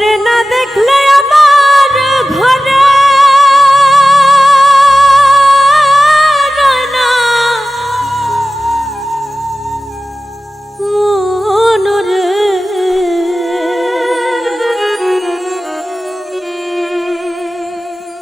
তোরে না দেখলে আমার ঘরে।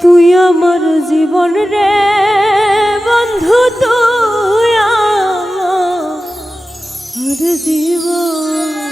তুই আমার জীবন রে বন্ধু তুই আমার জীবন।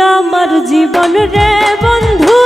আমার জীবন রে বন্ধু।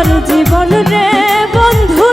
তোর জীবন রে বন্ধু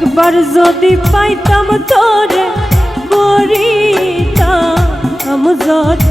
একবার যদি পাইতাম তোরে করিতাম যত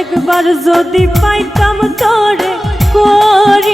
একবার যদি পাইতাম তোরে করি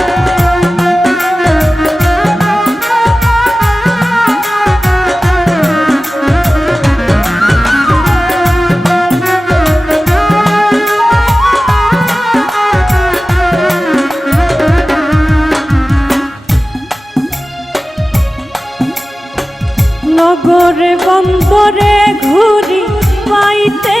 নগরে বন্দরে ঘুরি পাইতে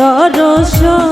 দর্শন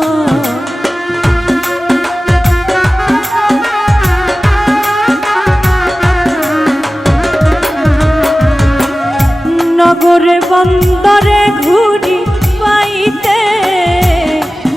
নগরে বন্দরে ঘুরি পাইতে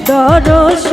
দরস।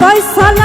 কয়সালা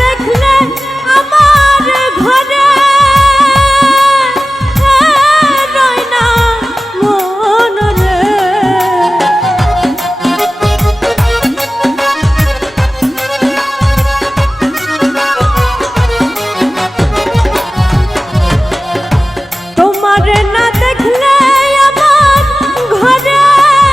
দেখলে আমার ঘরে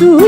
तू